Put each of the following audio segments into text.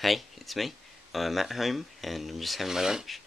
Hey, it's me. I'm at home and I'm just having my lunch.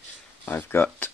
I've got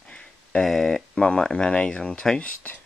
uh, Marmite mayonnaise on toast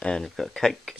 and I've got a Coke.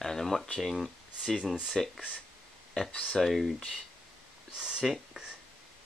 And I'm watching season 6, episode 6,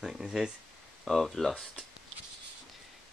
I think this is, of Lost.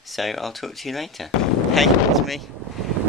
So I'll talk to you later. Hey, it's me.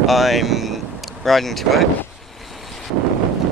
I'm riding to work.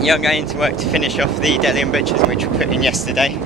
Yeah, I'm going to work to finish off the Deli and Butchers which we put in yesterday.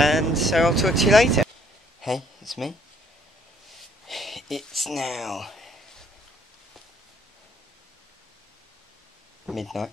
And so I'll talk to you later. Hey, it's me. It's now midnight.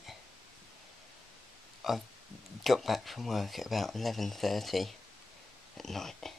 I've got back from work at about 11.30 at night.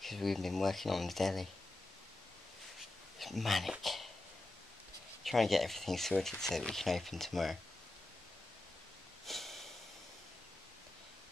Because we've been working on the deli. It's manic. Trying to get everything sorted so that we can open tomorrow.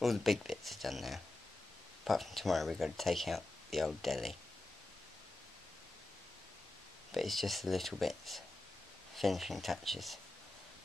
All the big bits are done now. Apart from tomorrow we've got to take out the old deli. But it's just the little bits. Finishing touches.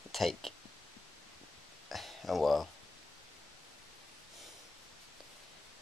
That take a while.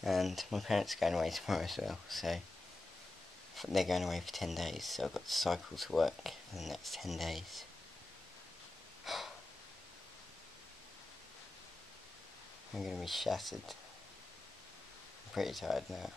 And my parents are going away tomorrow as well, so they're going away for 10 days, so I've got to cycle to work for the next 10 days. I'm going to be shattered. I'm pretty tired now.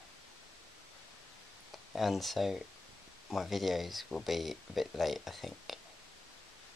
And so my videos will be a bit late, I think.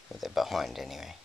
Well, they're behind anyway.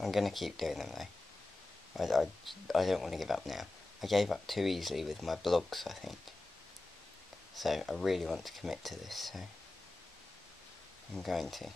I'm going to keep doing them though. I, I, I don't want to give up now. I gave up too easily with my blogs, I think. So I really want to commit to this, so I'm going to.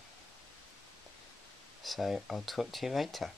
So I'll talk to you later.